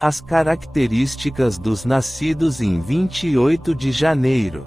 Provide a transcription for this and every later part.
As características dos nascidos em 28 de janeiro.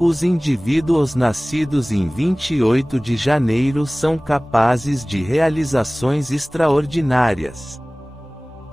Os indivíduos nascidos em 28 de janeiro são capazes de realizações extraordinárias.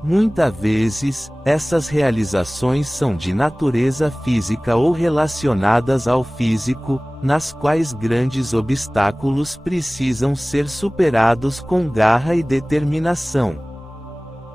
Muitas vezes, essas realizações são de natureza física ou relacionadas ao físico, nas quais grandes obstáculos precisam ser superados com garra e determinação.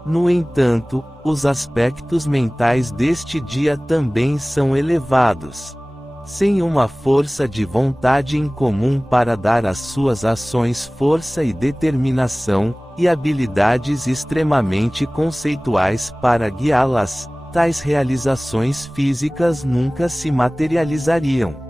No entanto, os aspectos mentais deste dia também são elevados. Sem uma força de vontade em comum para dar às suas ações força e determinação, e habilidades extremamente conceituais para guiá-las, tais realizações físicas nunca se materializariam.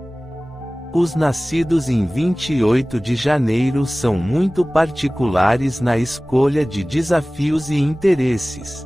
Os nascidos em 28 de janeiro são muito particulares na escolha de desafios e interesses.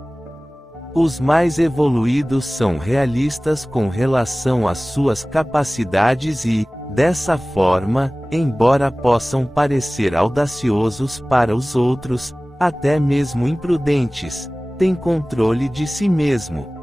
Os mais evoluídos são realistas com relação às suas capacidades e, dessa forma, embora possam parecer audaciosos para os outros, até mesmo imprudentes, têm controle de si mesmo.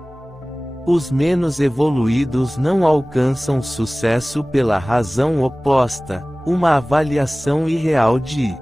Os menos evoluídos não alcançam sucesso pela razão oposta, uma avaliação irreal de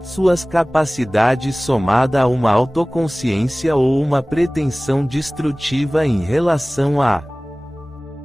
suas capacidades somada a uma autoconsciência ou uma pretensão destrutiva em relação a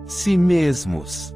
si mesmos.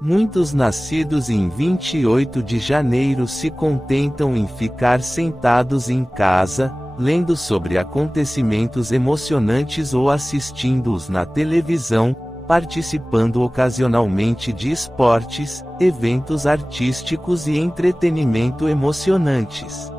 Muitos nascidos em 28 de janeiro se contentam em ficar sentados em casa, lendo sobre acontecimentos emocionantes ou assistindo-os na televisão, participando ocasionalmente de esportes, eventos artísticos e entretenimento emocionantes.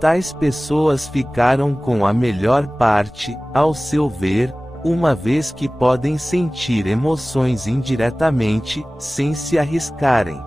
Tais pessoas ficaram com a melhor parte, ao seu ver, uma vez que podem sentir emoções indiretamente, sem se arriscarem.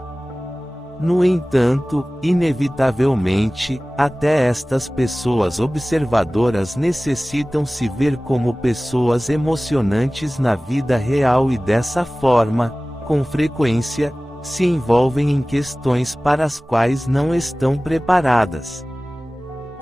No entanto, inevitavelmente, até estas pessoas observadoras necessitam se ver como pessoas emocionantes na vida real e dessa forma, com frequência, se envolvem em questões para as quais não estão preparadas.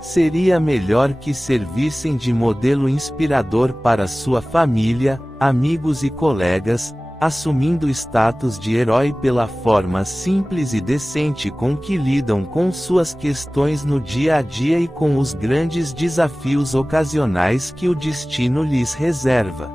Seria melhor que servissem de modelo inspirador para sua família, amigos e colegas, assumindo status de herói pela forma simples e decente com que lidam com suas questões no dia a dia e com os grandes desafios ocasionais que o destino lhes reserva.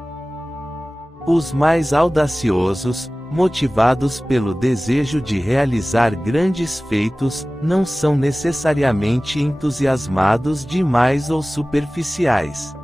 Os mais audaciosos, motivados pelo desejo de realizar grandes feitos, não são necessariamente entusiasmados demais ou superficiais.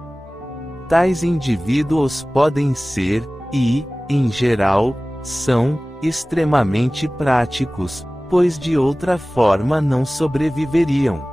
Tais indivíduos podem ser, e, em geral, são extremamente práticos, pois de outra forma não sobreviveriam.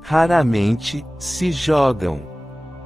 Raramente se jogam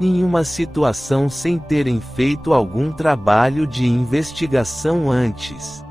em uma situação sem terem feito algum trabalho de investigação antes.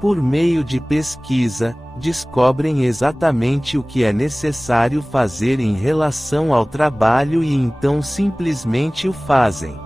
Por meio de pesquisa, descobrem exatamente o que é necessário fazer em relação ao trabalho e então simplesmente o fazem.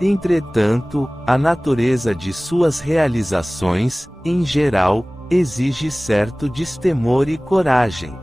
Entretanto, a natureza de suas realizações, em geral, exige certo destemor e coragem.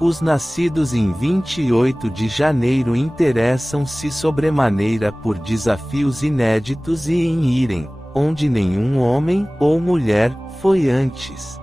Os nascidos em 28 de janeiro interessam-se sobremaneira por desafios inéditos e em irem, onde nenhum homem ou mulher foi antes.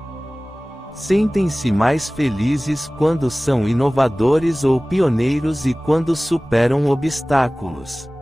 Sentem-se mais felizes quando são inovadores ou pioneiros e quando superam obstáculos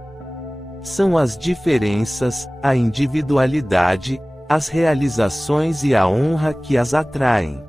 são as diferenças, a individualidade, as realizações e a honra que as atraem.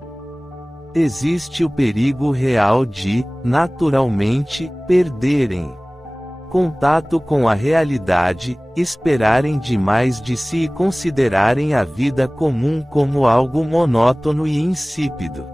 Existe o perigo real de, naturalmente, perderem contato com a realidade, esperarem demais de si e considerarem a vida comum como algo monótono e insípido.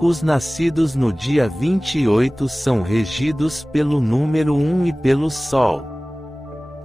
Os nascidos no dia 28 são regidos pelo número 1 e pelo Sol.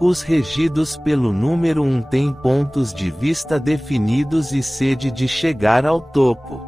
Os regidos pelo número 1 têm pontos de vista definidos e sede de chegar ao topo.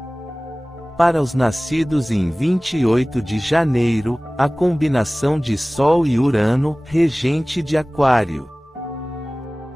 Para os nascidos em 28 de janeiro, a combinação de Sol e Urano, regente de Aquário,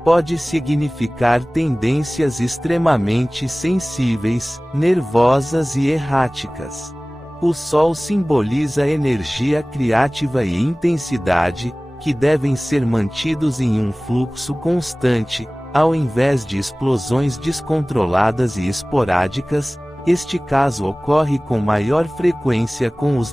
pode significar tendências extremamente sensíveis, nervosas e erráticas. O Sol simboliza energia criativa e intensidade, que devem ser mantidos em um fluxo constante, ao invés de explosões descontroladas e esporádicas, este caso ocorre com maior frequência com os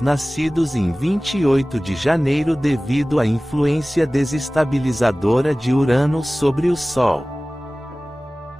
nascidos em 28 de janeiro devido à influência desestabilizadora de Urano sobre o Sol.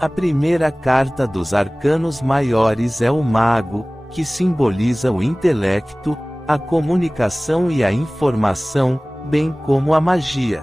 A primeira carta dos arcanos maiores é o Mago, que simboliza o intelecto, a comunicação e a informação, bem como a magia.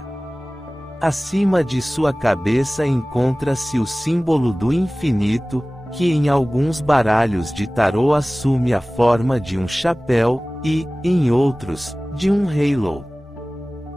Acima de sua cabeça encontra-se o símbolo do infinito, que em alguns baralhos de tarô assume a forma de um chapéu, e, em outros, de um halo.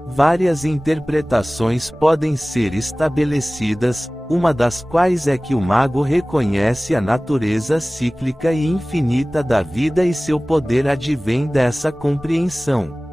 Várias interpretações podem ser estabelecidas, uma das quais é que o mago reconhece a natureza cíclica e infinita da vida e seu poder advém dessa compreensão.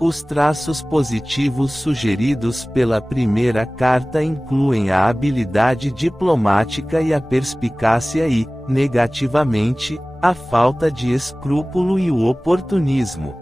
Os traços positivos sugeridos pela primeira carta incluem a habilidade diplomática e a perspicácia e, negativamente, a falta de escrúpulo e o oportunismo.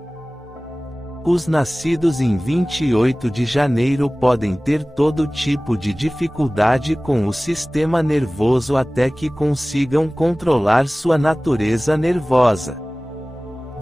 Os nascidos em 28 de janeiro podem ter todo tipo de dificuldade com o sistema nervoso até que consigam controlar sua natureza nervosa.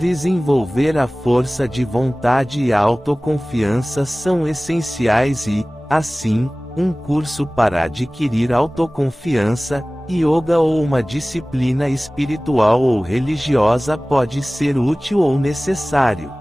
Desenvolver a força de vontade e a autoconfiança são essenciais e, assim, um curso para adquirir autoconfiança, yoga ou uma disciplina espiritual ou religiosa pode ser útil ou necessário.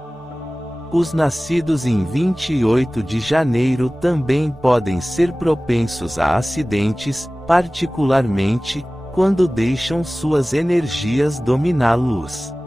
Os nascidos em 28 de janeiro também podem ser propensos a acidentes, particularmente quando deixam suas energias dominá-los.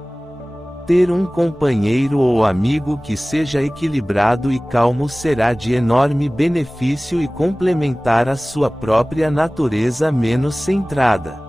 Ter um companheiro ou amigo que seja equilibrado e calmo será de enorme benefício e complementar a sua própria natureza menos centrada.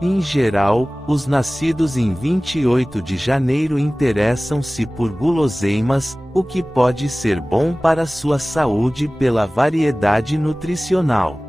Em geral, os nascidos em 28 de janeiro interessam-se por guloseimas, o que pode ser bom para sua saúde pela variedade nutricional.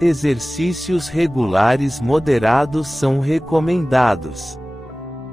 Exercícios regulares moderados são recomendados.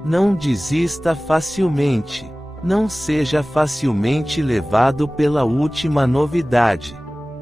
Não desista facilmente. Não seja facilmente levado pela última novidade.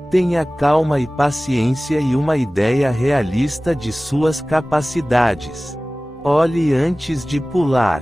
Tenha calma e paciência e uma ideia realista de suas capacidades. Olhe antes de pular.